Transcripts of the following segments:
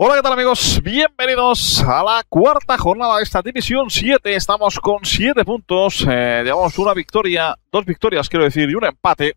Hola, ¿qué tal amigos? Bienvenidos a la cuarta jornada de esta División 7. Estamos con 7 puntos, eh, llevamos una victoria, dos victorias quiero decir, y un empate.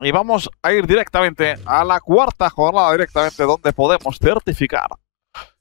Y vamos a ir directamente a la cuarta jornada directamente donde podemos certificar,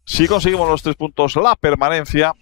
si conseguimos los tres puntos, la permanencia.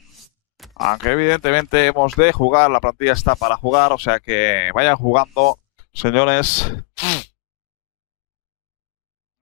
Aunque evidentemente hemos de jugar, la plantilla está para jugar, o sea que vayan jugando, señores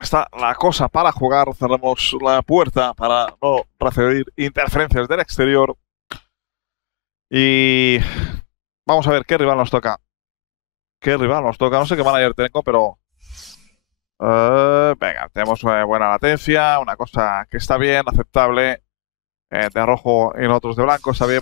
está la cosa para jugar. Cerramos la puerta para no recibir interferencias del exterior. Y vamos a ver qué rival nos toca. ¿Qué rival nos toca? No sé qué manager tengo, pero... Eh, venga, tenemos eh, buena latencia, una cosa que está bien, aceptable. Eh, de rojo y nosotros de blanco, está bien.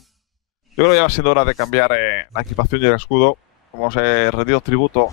Yo creo que ya va siendo hora de cambiar la equipación y el escudo. Como se rendido tributo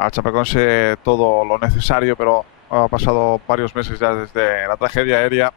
a Chapecoense todo lo necesario, pero ha pasado varios meses ya desde la tragedia aérea.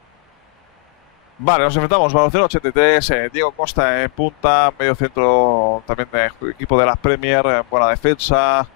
Vale, nos enfrentamos a 083, eh, Diego Costa en punta, medio centro también de equipo de la Premier, eh, buena defensa,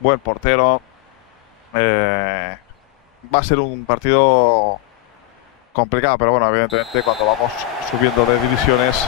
buen portero. Eh, va a ser un partido complicado, pero bueno, evidentemente cuando vamos subiendo de divisiones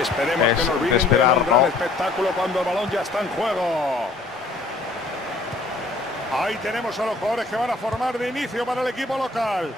Esperemos es que de esperar, gran ¿no? espectáculo cuando el balón ya está en juego. Ahí tenemos a los jugadores que van a formar de inicio para el equipo local.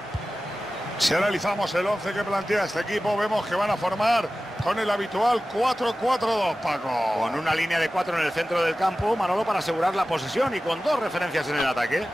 Si analizamos el 11 que plantea este equipo, vemos que van a formar con el habitual 4-4-2, Paco. Con una línea de cuatro en el centro del campo, Manolo para asegurar la posesión y con dos referencias en el ataque.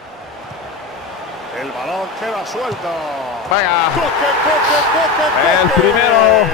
El balón queda suelto. Venga. Coque, coque, coque, El primero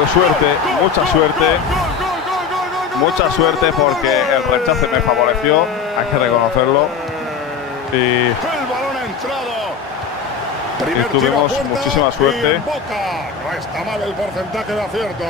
de suerte, Gol, mucha gol, suerte. gol, gol, gol, gol, gol, gol, gol, Mucha gol, suerte porque gol. el rechace me favoreció, hay que reconocerlo. Y El balón ha entrado. Primer tuvimos puerta muchísima suerte. y boca. No está mal el porcentaje de acierto.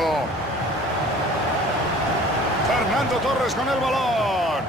Fernando Torres con el balón.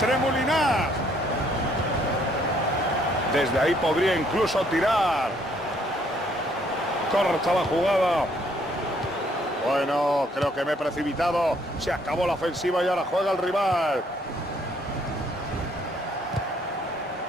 Tremolinar. Desde ahí podría incluso tirar. Corta la jugada. Bueno, creo que me he precipitado. Se acabó la ofensiva y ahora juega el rival.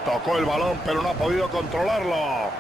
Tocó el balón, pero no ha podido controlarlo.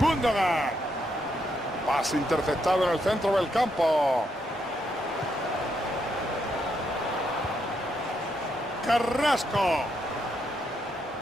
Gundogan. Pase interceptado en el centro del campo. Carrasco.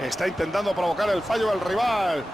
Está intentando provocar el fallo del rival.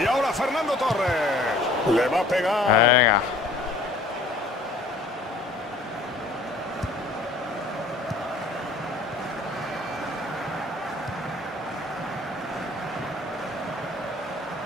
Y ahora Fernando Torres. Le va a pegar. venga.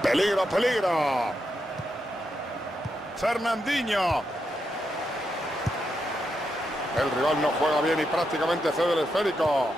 Peligro, peligro. Fernandinho. El rival no juega bien y prácticamente cede el esférico.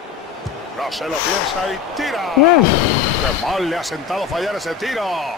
No se lo piensa y tira. Qué mal le ha sentado fallar ese tiro.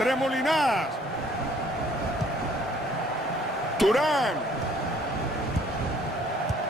Tremolinas. Turán.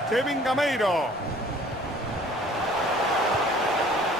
Kevin Gameiro.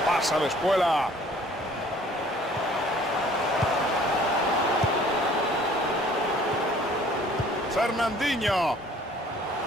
Pasa de escuela. Fernandinho.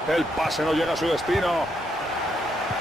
El pase no llega a su destino.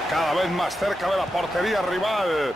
Cada vez más cerca de la portería rival.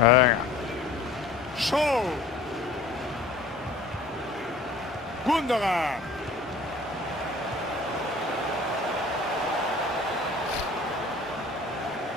Venga. Show. Gundogan.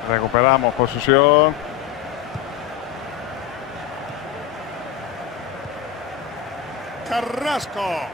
Recuperamos posición. Carrasco.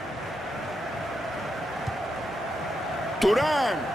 Turán.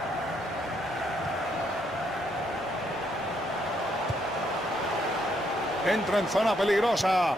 Entra en zona peligrosa.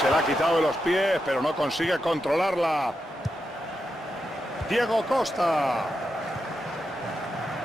Se la ha quitado de los pies, pero no consigue controlarla. Diego Costa.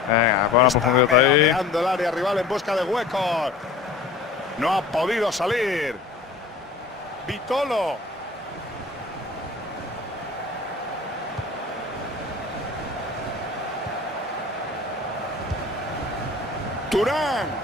Venga, buena profundidad ahí. el área rival en busca de huecos. No ha podido salir. Vitolo. Turán.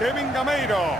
Kevin Gameiro.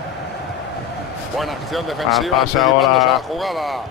Buena acción defensiva. Anticipándose ahora. la jugada.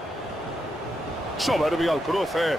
Soberbio al cruce.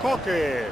Coque.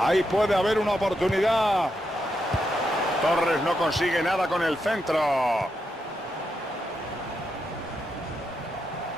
Ahí puede haber una oportunidad. Torres no consigue nada con el centro.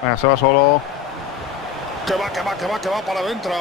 Venga, se va solo. Que va, que va, que va, que va para adentro.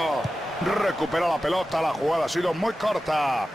Recupera la pelota. La jugada ha sido muy corta.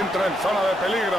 Entra en zona de peligro.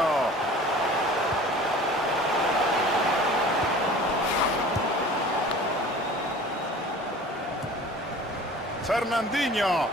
Fernandinho.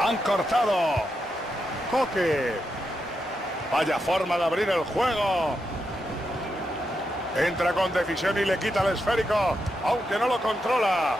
Han cortado. Coque. Vaya forma de abrir el juego. Entra con decisión y le quita el esférico, aunque no lo controla.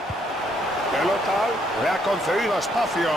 Pelota le ha concedido espacio.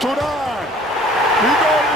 Turán.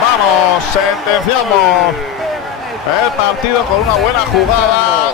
Vamos, sentenciamos el partido con una buena jugada.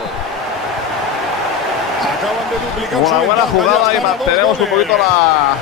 Acaban de duplicar Una buena jugada y mantenemos un poquito la.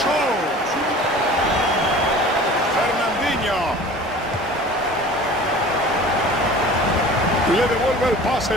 Schultz. Fernandinho. Le devuelve el pase.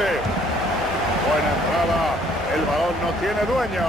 Buena entrada. El balón no tiene dueño.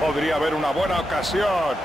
Podría haber una buena ocasión.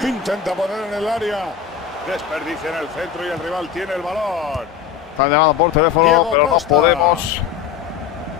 Intenta poner en el área. Desperdicia en el centro y el rival tiene el balón. Están llamando por teléfono, Diego pero no podemos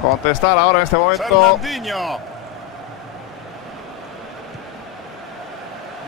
contestar ahora en este momento. Fernandinho.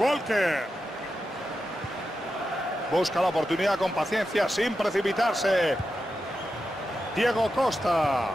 Walker. Busca la oportunidad con paciencia, sin precipitarse. Diego Costa.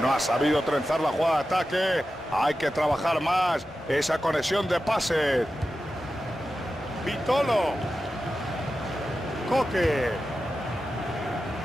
No ha sabido trenzar la jugada de ataque. Hay que trabajar más esa conexión de pases. Vitolo. Coque.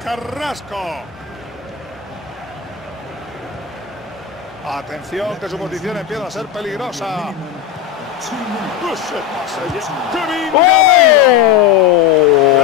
Carrasco. Atención que su posición empieza a ser peligrosa. ¡Oh!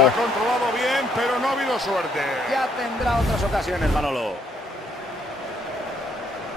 ha controlado bien, pero no ha habido suerte. Ya tendrá otras ocasiones, Manolo.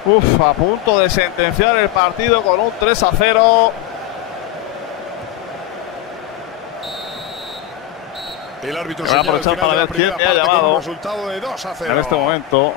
Uf, a punto de sentenciar el partido con un 3 a 0. El árbitro Voy a señala el aprovechar para ver quién me ha llamado. resultado de 2 a 0. En este momento.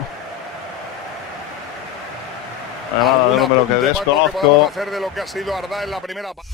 El ¿Algún número que desconozco. hacer de lo que ha sido Arda en la primera parte?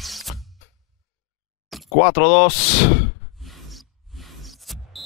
4-2.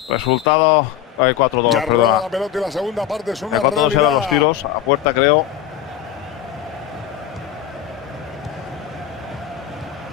Resultado. Ay, 4-2, Ya rueda perdona. la pelota y la segunda parte es una El 4-2 eran los tiros. A puerta, creo.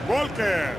Walker.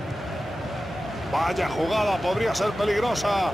Vaya jugada, podría ser peligrosa.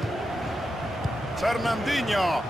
Fernandinho.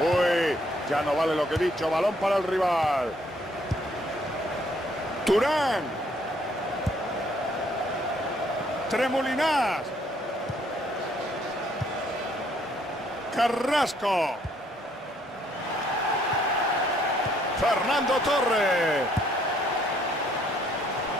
Uy, ya no vale lo que he dicho. Balón para el rival. Turán. Tremolinás. Carrasco. Fernando Torres.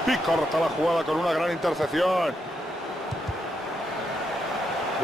Y corta la jugada con una gran intercepción.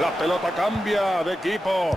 La pelota cambia de equipo.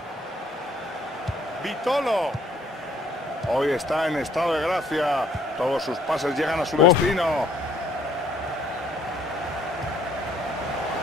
Vitolo. Hoy está en estado de gracia. Todos sus pases llegan a su Uf. destino.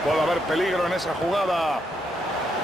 Puede haber peligro en esa jugada.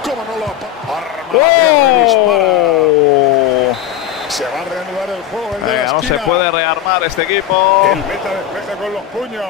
¿Cómo no lo arma? ¡Oh! Se va a reanudar el juego. El Venga, no se puede rearmar este equipo. El meta despeja con los puños.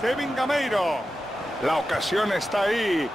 Kevin Gameiro. La ocasión está ahí.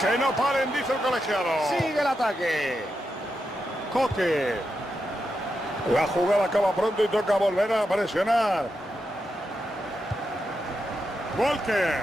Que no paren, dice el colegiado. Sigue el ataque. Coque. La jugada acaba pronto y toca volver a presionar. Walker.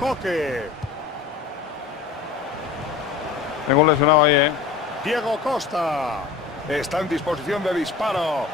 Coque. Tengo lesionado ahí, ¿eh? Diego Costa. Está en disposición de disparo.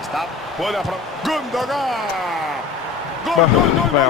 Está Puede afrontar. ¡Gundogan!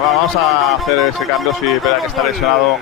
Vamos a hacer ese cambio si espera que está lesionado.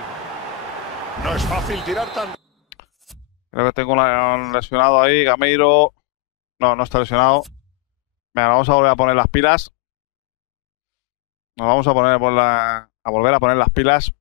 No es fácil tirar tan. Creo que tengo un lesionado ahí, Gameiro. No, no está lesionado. Venga, vamos a volver a poner las pilas. Nos vamos a poner por la- a volver a poner las pilas.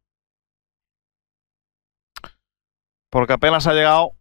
Porque apenas ha llegado.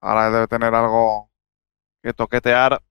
Ahora debe tener algo que toquetear.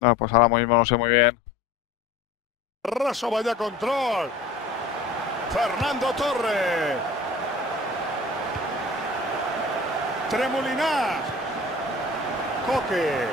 No, pues ahora mismo no sé muy bien. Raso, vaya control. Fernando Torres. Tremolinas. Coque.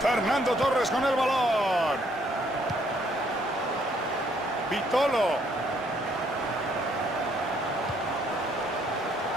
Fernando Torres con el balón. Vitolo.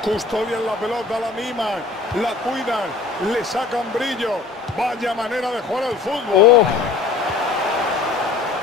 Custodian la pelota, la miman, la cuidan, le sacan brillo. Vaya manera de jugar al fútbol.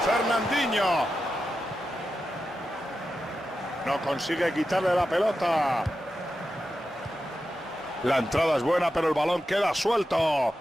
Fernandinho. No consigue quitarle la pelota. La entrada es buena, pero el balón queda suelto.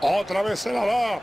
Otra vez se la da.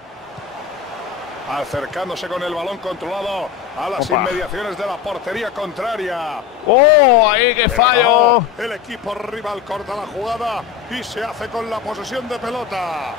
Acercándose con el balón controlado a las Opa. inmediaciones de la portería contraria. ¡Oh! ¡Ahí qué fallo! El equipo rival corta la jugada y se hace con la posesión de pelota.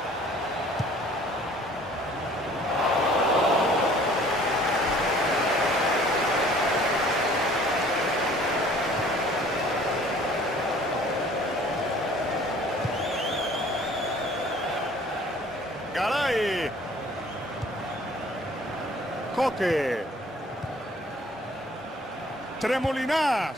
Tremolinas.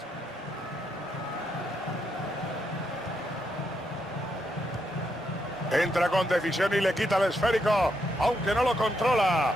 Entra con decisión y le quita el esférico, aunque no lo controla.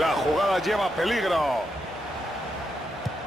La jugada lleva peligro.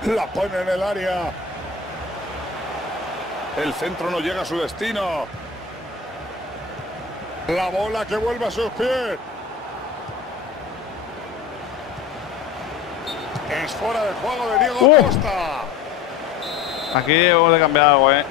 La pone en el área. El centro no llega a su destino. La bola que vuelve a sus pies. Es fuera de juego de Diego Uh. Costa. Aquí hemos de cambiar algo, ¿eh?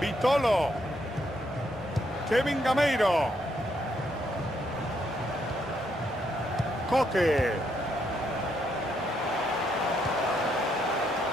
Vitolo. Kevin Gameiro. Coque.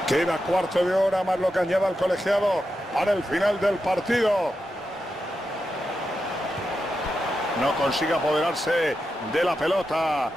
Queda cuarto de hora más lo que añada el colegiado para el final del partido. No consigue apoderarse de la pelota.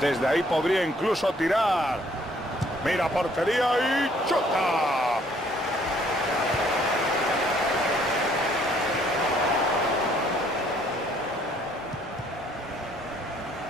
Desde ahí podría incluso tirar. Mira portería y chuta.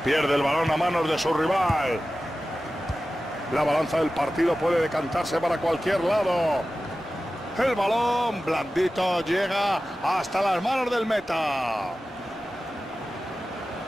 Pierde el balón a manos de su rival. La balanza del partido puede decantarse para cualquier lado. El balón blandito llega hasta las manos del meta.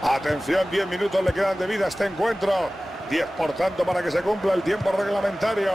Atención, 10 minutos le quedan de vida a este encuentro. 10 por tanto para que se cumpla el tiempo reglamentario.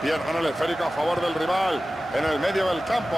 Pierden el esférico a favor del rival en el medio del campo.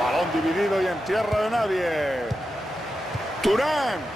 Balón dividido y en tierra de nadie. Turán.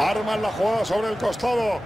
Arman la jugada sobre el costado.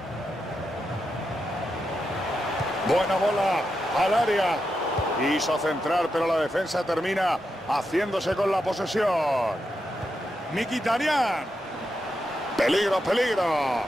Buena bola al área. Hizo centrar, pero la defensa termina haciéndose con la posesión. Miquitarian. Peligro, peligro.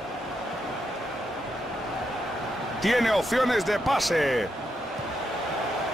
Tiene opciones de pase.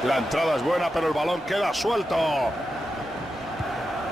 La entrada es buena, pero el balón queda suelto.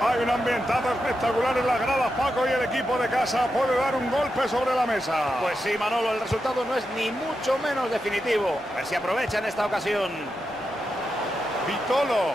Hay un ambientado espectacular en las gradas, Paco, y el equipo de casa puede dar un golpe sobre la mesa. Pues sí, Manolo, el resultado no es ni mucho menos definitivo. A ver si aprovechan esta ocasión. Vitolo.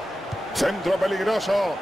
Centro peligroso.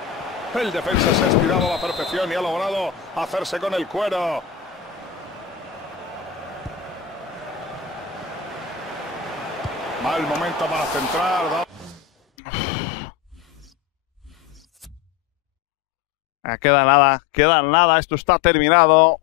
El defensa se ha estirado a la perfección y ha logrado hacerse con el cuero. Mal momento para centrar. da- Eh, Queda nada, queda nada, esto está terminado.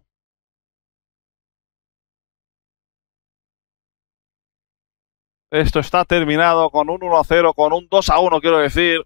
Esto está terminado con un 1-0, con un 2-1, quiero decir.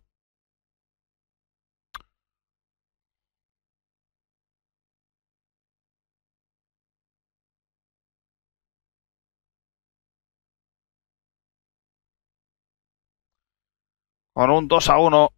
Con un 2-1.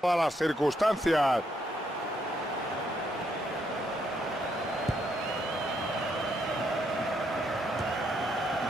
Todas las circunstancias.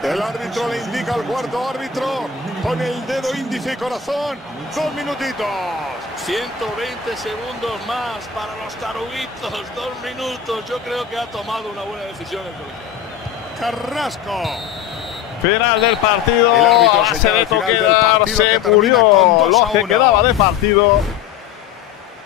El árbitro le indica al cuarto árbitro con el dedo índice y corazón. Dos minutitos. 120 segundos más para los taruguitos, dos minutos. Yo creo que ha tomado una buena decisión el colegiado. Carrasco. Final del partido, señala de se murió con 2 lo que 1. quedaba de partido.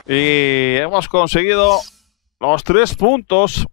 Y hemos conseguido los tres puntos.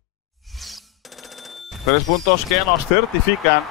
Tres puntos que nos certifican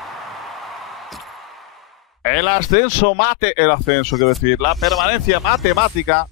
el ascenso mate, el ascenso, quiero decir, la permanencia matemática.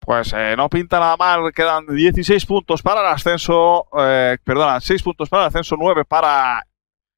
Pues eh, no pinta nada mal, quedan 16 puntos para el ascenso, eh, perdona, 6 puntos para el ascenso, 9 para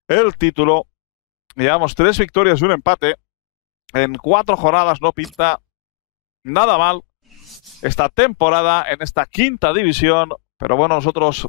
el título. Llevamos tres victorias y un empate. En cuatro jornadas no pinta nada mal esta temporada en esta quinta división. Pero bueno, nosotros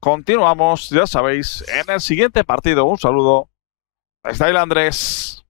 continuamos, ya sabéis, en el siguiente partido. Un saludo. Está el Andrés.